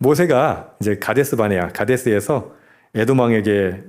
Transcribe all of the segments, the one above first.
모세가 이제 가데스 바네아 가데스에서 에돔왕에게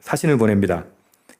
사신을 보냅니다.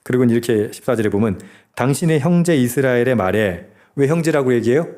그리고 이렇게 14절에 보면 당신의 형제 이스라엘의 말에 왜 형제라고 얘기해요?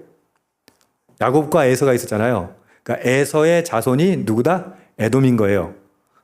야곱과 에서가 있었잖아요. 그러니까 에서의 자손이 누구다? 에돔인 거예요.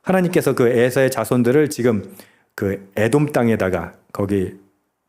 하나님께서 그 에서의 자손들을 지금 그 에돔 땅에다가 거기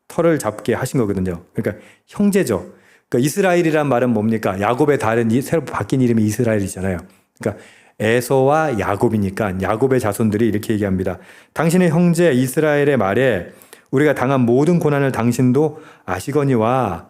털을 잡게 하신 거거든요. 그러니까 형제죠. 그러니까 이스라엘이란 말은 뭡니까? 야곱의 다른 이 새로 바뀐 이름이 이스라엘이잖아요. 그러니까 에서와 야곱이니까 야곱의 자손들이 이렇게 얘기합니다. 당신의 형제 이스라엘의 말에 우리가 당한 모든 고난을 당신도 아시거니와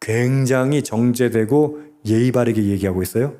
굉장히 정제되고 예의 바르게 얘기하고 있어요.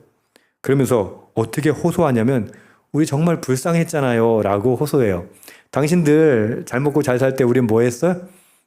그러면서 어떻게 호소하냐면 우리 정말 불쌍했잖아요 라고 호소해요. 당신들 잘 먹고 잘 살 때 우린 뭐 했어?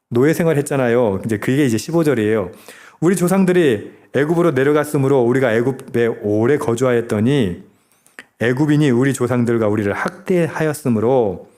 노예 생활 했잖아요. 이제 그게 이제 15절이에요. 우리 조상들이 애굽으로 내려갔으므로 우리가 애굽에 오래 거주하였더니 애굽인이 우리 조상들과 우리를 학대하였으므로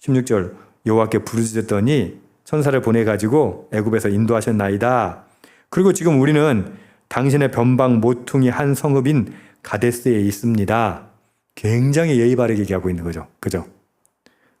16절 여호와께 부르짖었더니 천사를 보내 가지고 애굽에서 인도하셨나이다. 그리고 지금 우리는 당신의 변방 모퉁이 한 성읍인 가데스에 있습니다. 굉장히 예의 바르게 얘기하고 있는 거죠. 그죠?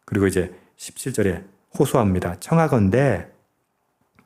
그리고 이제 17절에 호소합니다. 청하건대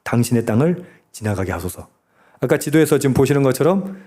당신의 땅을 지나가게 하소서. 아까 지도에서 지금 보시는 것처럼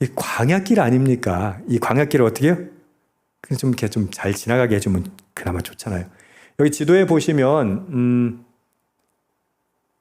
이 광야길 아닙니까? 이 광야길을 어떻게 해요? 좀 이렇게 좀 잘 지나가게 해주면 그나마 좋잖아요. 여기 지도에 보시면 음,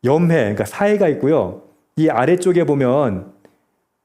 염해, 그러니까 사해가 있고요. 이 아래쪽에 보면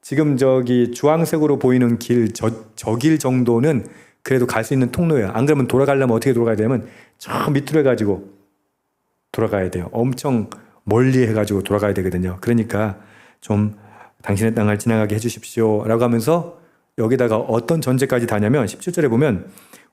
지금 저기 주황색으로 보이는 길, 저, 저 길 정도는 그래도 갈 수 있는 통로예요. 안 그러면 돌아가려면 어떻게 돌아가야 되냐면 저 밑으로 해가지고 돌아가야 돼요. 엄청 멀리 해가지고 돌아가야 되거든요. 그러니까 좀 당신의 땅을 지나가게 해주십시오. 라고 하면서 여기다가 어떤 전제까지 다냐면 17절에 보면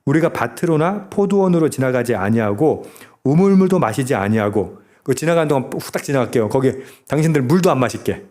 우리가 밭으로나 포도원으로 지나가지 아니하고 우물물도 마시지 아니하고 그 지나가는 동안 후딱 지나갈게요. 거기 당신들 물도 안 마실게.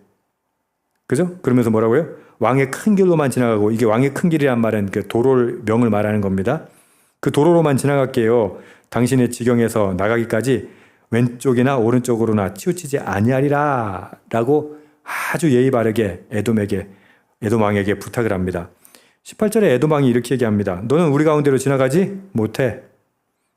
그죠? 그러면서 뭐라고요? 왕의 큰 길로만 지나가고 이게 왕의 큰 길이란 말은 그 도로 명을 말하는 겁니다. 그 도로로만 지나갈게요. 당신의 지경에서 나가기까지 왼쪽이나 오른쪽으로나 치우치지 아니하리라라고 아주 예의 바르게 에돔에게 에돔 왕에게 부탁을 합니다. 18절에 에돔 왕이 이렇게 얘기합니다. 너는 우리 가운데로 지나가지 못해.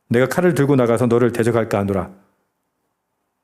내가 칼을 들고 나가서 너를 대적할까 하노라.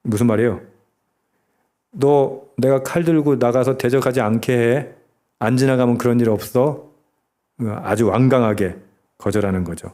무슨 말이에요? 너 내가 칼 들고 나가서 대적하지 않게 해. 안 지나가면 그런 일 없어. 아주 완강하게 거절하는 거죠.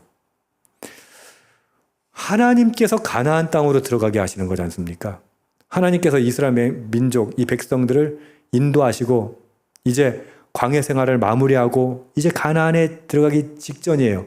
하나님께서 가나안 땅으로 들어가게 하시는 거지 않습니까? 하나님께서 이스라엘 민족 이 백성들을 인도하시고 이제 광해 생활을 마무리하고 이제 가나안에 들어가기 직전이에요.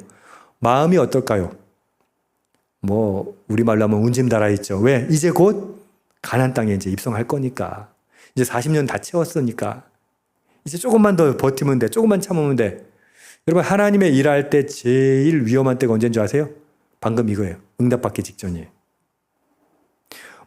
마음이 어떨까요? 뭐 우리말로 하면 운짐 달아 있죠. 왜? 이제 곧 가나안 땅에 이제 입성할 거니까. 이제 40년 다 채웠으니까. 이제 조금만 더 버티면 돼. 조금만 참으면 돼. 여러분 하나님의 일할 때 제일 위험한 때가 언제인 줄 아세요? 방금 이거예요. 응답받기 직전이에요.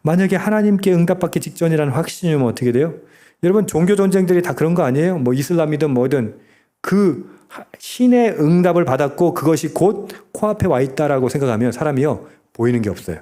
만약에 하나님께 응답받기 직전이라는 확신이면 어떻게 돼요? 여러분 종교 전쟁들이 다 그런 거 아니에요? 뭐 이슬람이든 뭐든 그 신의 응답을 받았고 그것이 곧 코앞에 와 있다라고 생각하면 사람이요 보이는 게 없어요.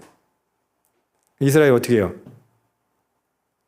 이스라엘 어떻게 해요?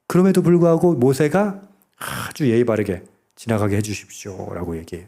그럼에도 불구하고 모세가 아주 예의 바르게 지나가게 해주십시오라고 얘기해요.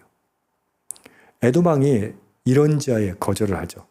에도망이 이런 지하에 거절을 하죠.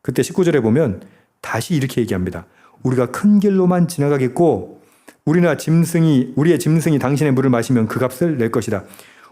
그때 19절에 보면 다시 이렇게 얘기합니다. 우리가 큰 길로만 지나가겠고 우리나 짐승이 우리의 짐승이 당신의 물을 마시면 그 값을 낼 것이다.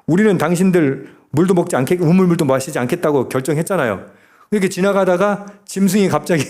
우리는 당신들 물도 먹지 않겠 우물물도 마시지 않겠다고 결정했잖아요. 이렇게 지나가다가 짐승이 갑자기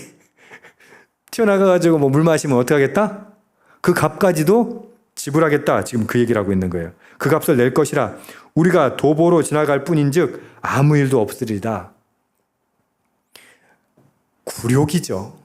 튀어나가 가지고 뭐 물 마시면 어떻게 하겠다? 그 값까지도 지불하겠다. 지금 그 얘기를 하고 있는 거예요. 그 값을 낼 것이라 우리가 도보로 지나갈 뿐인즉 아무 일도 없으리다. 굴욕이죠.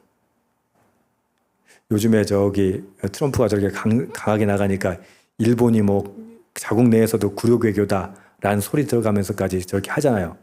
요즘에 저기 트럼프가 저렇게 강, 하게 나가니까 일본이 뭐 자국 내에서도 굴욕 외교다라는 소리 들어가면서까지 저렇게 하잖아요.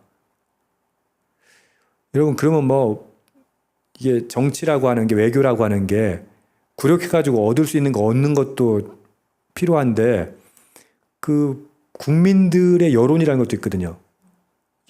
여러분 그러면 뭐 이게 정치라고 하는 게 외교라고 하는 게 굴욕해가지고 얻을 수 있는 거 얻는 것도 필요한데 그 국민들의 여론이라는 것도 있거든요.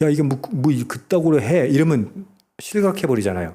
야 이게 뭐, 뭐 그따구로 해 이러면 실각해 버리잖아요.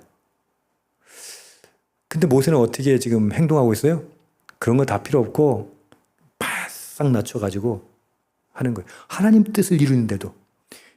근데 모세는 어떻게 지금 행동하고 있어요? 그런 거 다 필요 없고 바싹 낮춰가지고 하는 거예요. 하나님 뜻을 이루는데도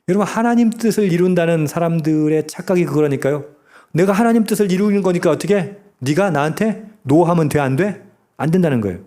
여러분 하나님 뜻을 이룬다는 사람들의 착각이 그거라니까요. 내가 하나님 뜻을 이루는 거니까 어떻게? 네가 나한테 노하면 돼 안 돼? 안 된다는 거예요.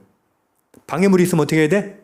방해물이 있으면 어떻게 해야 돼?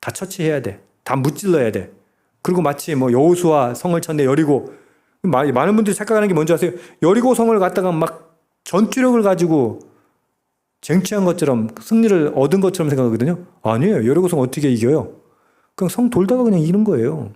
다 처치해야 돼. 다 무찔러야 돼. 그리고 마치 뭐 여호수아 성을 쳤네 여리고 많은 분들이 착각하는 게 뭔지 아세요? 여리고 성을 갖다가 막 전투력을 가지고 쟁취한 것처럼 승리를 얻은 것처럼 생각하거든요. 아니에요. 여리고 성 어떻게 이겨요? 그냥 성 돌다가 그냥 이기는 거예요.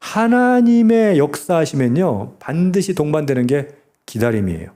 하나님의 역사하시면요 반드시 동반되는 게 기다림이에요.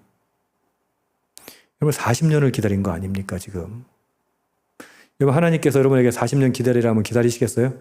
여러분 40년을 기다린 거 아닙니까 지금? 여러분 하나님께서 여러분에게 40년 기다리라면 기다리시겠어요?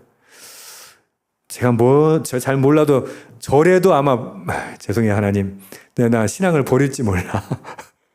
제가 뭐잘 몰라도 절에도 아마 아, 죄송해요 하나님. 내나 신앙을 버릴지 몰라.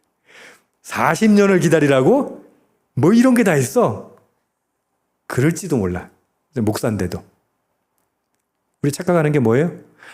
40년을 기다리라고? 뭐 이런 게 다 있어. 그럴지도 몰라. 목사인데도. 우리 착각하는 게 뭐예요?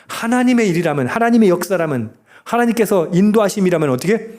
하나님의 일이라면 하나님의 역사라면 하나님께서 인도하심이라면 어떻게?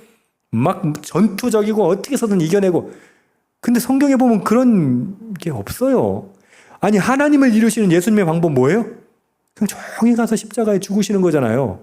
막 전투적이고 어떻게 해서든 이겨내고. 근데 성경에 보면 그런 게 없어요. 아니 하나님을 이루시는 예수님의 방법 뭐예요? 그냥 조용히 가서 십자가에 죽으시는 거잖아요.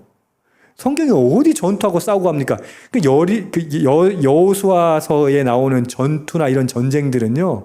성경이 어디 전투하고 싸우고 합니까? 그 여리 그 여, 여호수아서에 나오는 전투나 이런 전쟁들은요.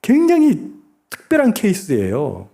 굉장히 특별한 케이스예요.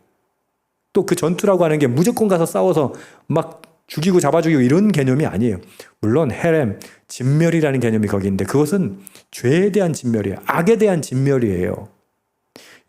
또 그 전투라고 하는 게 무조건 가서 싸워서 막 죽이고 잡아 죽이고 이런 개념이 아니에요. 물론 헤렘 진멸이라는 개념이 거기 있는데 그것은 죄에 대한 진멸이에요. 악에 대한 진멸이에요.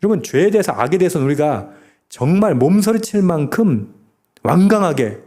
여러분 죄에 대해서 악에 대해서는 우리가 정말 몸서리칠 만큼 완강하게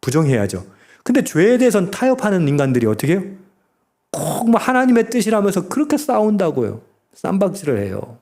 부정해야죠. 근데 죄에 대해서는 타협하는 인간들이 어떻게 해요? 꼭 뭐 하나님의 뜻이라면서 그렇게 싸운다고요. 쌈박질을 해요.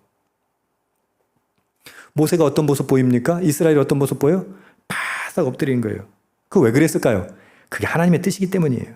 모세가 어떤 모습 보입니까? 이스라엘이 어떤 모습 보여? 바싹 엎드린 거예요. 그 왜 그랬을까요? 그게 하나님의 뜻이기 때문이에요.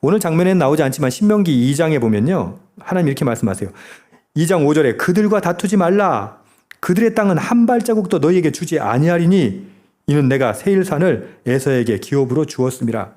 오늘 장면에는 나오지 않지만 신명기 2장에 보면요. 하나님 이렇게 말씀하세요. 2장 5절에 그들과 다투지 말라. 그들의 땅은 한 발자국도 너희에게 주지 아니하리니 이는 내가 세일산을 에서에게 기업으로 주었습니다.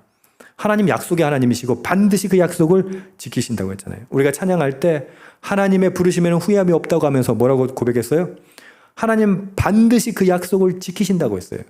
하나님 약속의 하나님이시고 반드시 그 약속을 지키신다고 했잖아요. 우리가 찬양할 때 하나님의 부르심에는 후회함이 없다고 하면서 뭐라고 고백했어요? 하나님 반드시 그 약속을 지키신다고 했어요.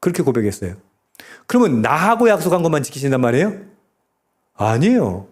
그렇게 고백했어요. 그러면 나하고 약속한 것만 지키신단 말이에요? 아니에요.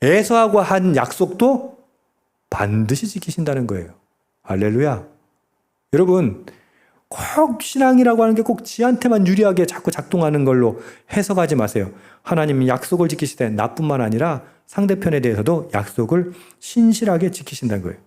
에서하고 한 약속도 반드시 지키신다는 거예요. 할렐루야. 여러분, 꼭 신앙이라고 하는 게 꼭 지한테만 유리하게 자꾸 작동하는 걸로 해석하지 마세요. 하나님이 약속을 지키시되 나뿐만 아니라 상대편에 대해서도 약속을 신실하게 지키신다는 거예요.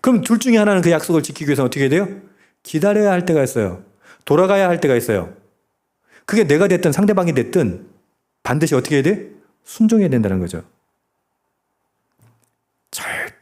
그럼 둘 중에 하나는 그 약속을 지키기 위해서 어떻게 해야 돼요? 기다려야 할 때가 있어요. 돌아가야 할 때가 있어요. 그게 내가 됐든 상대방이 됐든 반드시 어떻게 해야 돼? 순종해야 된다는 거죠.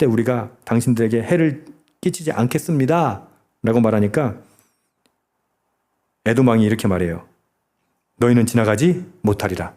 절대 우리가 당신들에게 해를 끼치지 않겠습니다. 라고 말하니까 에도망이 이렇게 말해요. 너희는 지나가지 못하리라.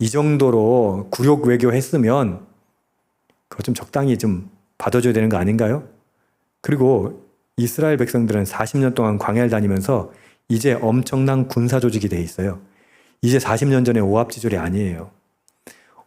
이 정도로 굴욕 외교 했으면 그거 좀 적당히 좀 받아줘야 되는 거 아닌가요? 그리고 이스라엘 백성들은 40년 동안 광야를 다니면서 이제 엄청난 군사 조직이 돼 있어요. 이제 40년 전에 오합지졸이 아니에요.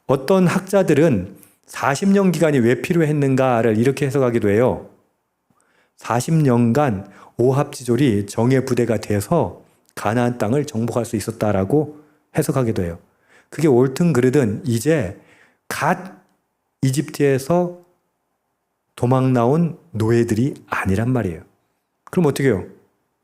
어떤 학자들은 40년 기간이 왜 필요했는가를 이렇게 해석하기도 해요. 40년간 오합지졸이 정예 부대가 돼서 가나안 땅을 정복할 수 있었다라고 해석하기도 해요. 그게 옳든 그르든 이제 갓 이집트에서 도망 나온 노예들이 아니란 말이에요. 그럼 어떻게 해요?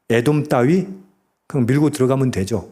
에돔 따위 그냥 밀고 들어가면 되죠.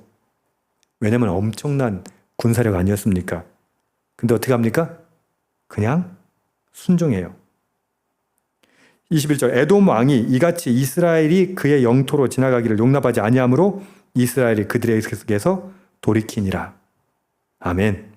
왜냐면 엄청난 군사력 아니었습니까? 근데 어떻게 합니까? 그냥 순종해요. 21절 에돔 왕이 이같이 이스라엘이 그의 영토로 지나가기를 용납하지 아니하므로 이스라엘이 그들에게서 돌이키니라. 아멘.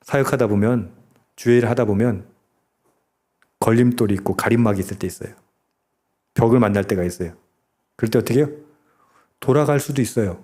사역하다 보면 주일 하다 보면 걸림돌이 있고 가림막이 있을 때 있어요. 벽을 만날 때가 있어요. 그럴 때 어떻게 해요? 돌아갈 수도 있어요.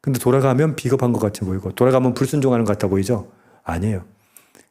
근데 돌아가면 비겁한 것 같아 보이고 돌아가면 불순종하는 것 같아 보이죠? 아니에요.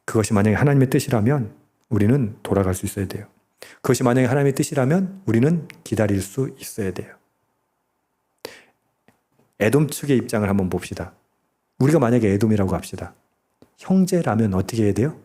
그것이 만약에 하나님의 뜻이라면 우리는 돌아갈 수 있어야 돼요. 그것이 만약에 하나님의 뜻이라면 우리는 기다릴 수 있어야 돼요. 에돔 측의 입장을 한번 봅시다. 우리가 만약에 에돔이라고 합시다. 형제라면 어떻게 해야 돼요?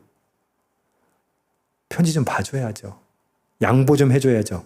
편지 좀 봐줘야죠. 양보 좀 해줘야죠.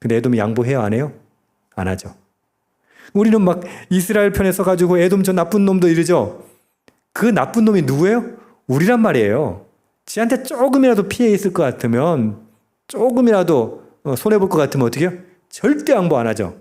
근데 에돔이 양보해요? 안 해요? 안 하죠. 우리는 막 이스라엘 편에 서가지고 에돔 저 나쁜 놈도 이러죠. 그 나쁜 놈이 누구예요? 우리란 말이에요. 지한테 조금이라도 피해 있을 것 같으면 조금이라도 어, 손해 볼 것 같으면 어떻게 해요? 절대 양보 안 하죠.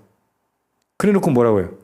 그래놓고 뭐라고요?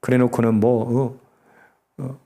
그래놓고는 뭐 어, 어,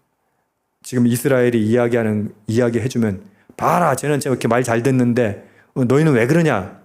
지금 이스라엘이 이야기하는 이야기 해주면 봐라 쟤는 저렇게 말 잘 듣는데 어, 너희는 왜 그러냐?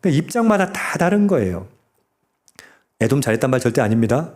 그러니까 입장마다 다 다른 거예요. 애돔 잘했단 말 절대 아닙니다.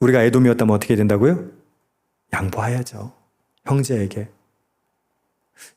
우리가 애돔이었다면 어떻게 된다고요? 양보해야죠. 형제에게.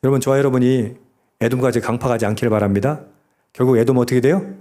여러분 저와 여러분이 애돔까지 강파가지 않기를 바랍니다. 결국 애돔 어떻게 돼요?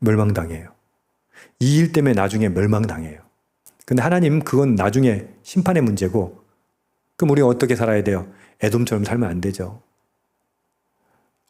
멸망당해요. 이 일 때문에 나중에 멸망당해요. 근데 하나님 그건 나중에 심판의 문제고 그럼 우리가 어떻게 살아야 돼요? 애돔처럼 살면 안 되죠.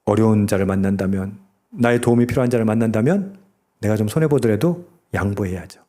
어려운 자를 만난다면 나의 도움이 필요한 자를 만난다면 내가 좀 손해 보더라도 양보해야죠.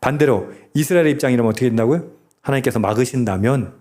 반대로 이스라엘의 입장이라면 어떻게 된다고요? 하나님께서 막으신다면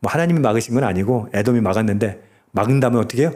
뭐 하나님이 막으신 건 아니고 에돔이 막았는데 막은다면 어떻게 해요?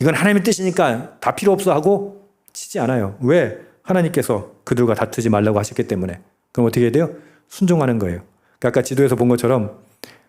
이건 하나님의 뜻이니까 다 필요 없어 하고 치지 않아요. 왜? 하나님께서 그들과 다투지 말라고 하셨기 때문에. 그럼 어떻게 해야 돼요? 순종하는 거예요. 그러니까 아까 지도에서 본 것처럼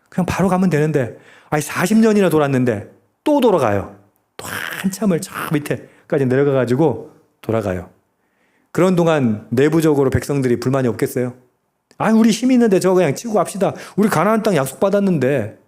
그냥 바로 가면 되는데 아니 40년이나 돌았는데 또 돌아가요. 또 한참을 저 밑에까지 내려가 가지고 돌아가요. 그런 동안 내부적으로 백성들이 불만이 없겠어요? 아, 우리 힘이 있는데 저거 그냥 치고 갑시다. 우리 가나안 땅 약속 받았는데.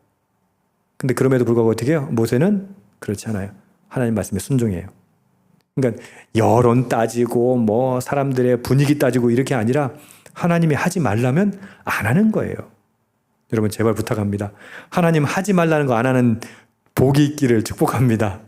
근데 그럼에도 불구하고 어떻게 해요? 모세는 그렇지 않아요. 하나님 말씀에 순종해요. 그러니까 여론 따지고 뭐 사람들의 분위기 따지고 이렇게 아니라 하나님이 하지 말라면 안 하는 거예요. 여러분 제발 부탁합니다. 하나님 하지 말라는 거 안 하는 복이 있기를 축복합니다.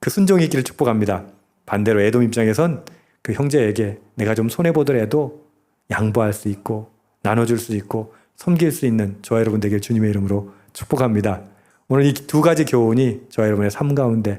그 순종이 있기를 축복합니다. 반대로 애돔 입장에선 그 형제에게 내가 좀 손해 보더라도 양보할 수 있고 나눠줄 수 있고 섬길 수 있는 저와 여러분 되길 주님의 이름으로 축복합니다. 오늘 이 두 가지 교훈이 저와 여러분의 삶 가운데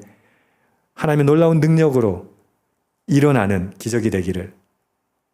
하나님의 놀라운 능력으로 일어나는 기적이 되기를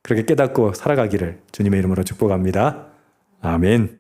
그렇게 깨닫고 살아가기를 주님의 이름으로 축복합니다. 아멘.